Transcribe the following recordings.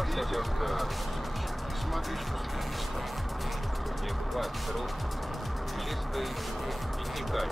все делают? Смотри, что Ебать, труп. Чистый и никак.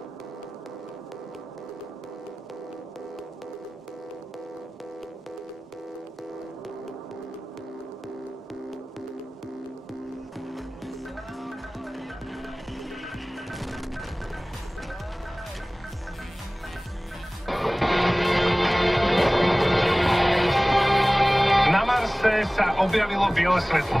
ulice sa objavilo bijelo svetlo.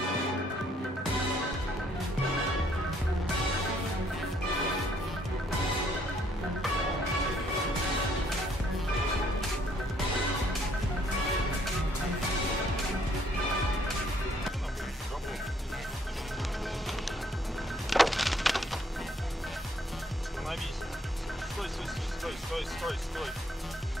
стой, стой.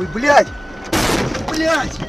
Ой, блядь! Блядь!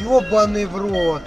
Ёбаный в рот.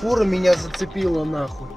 Фура меня зацепила нахуй.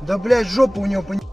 Да, блядь, жопа у него, понимаешь?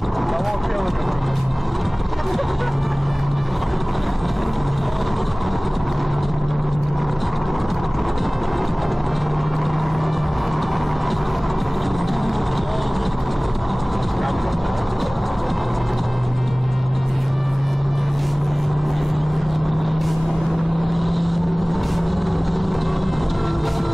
Алло,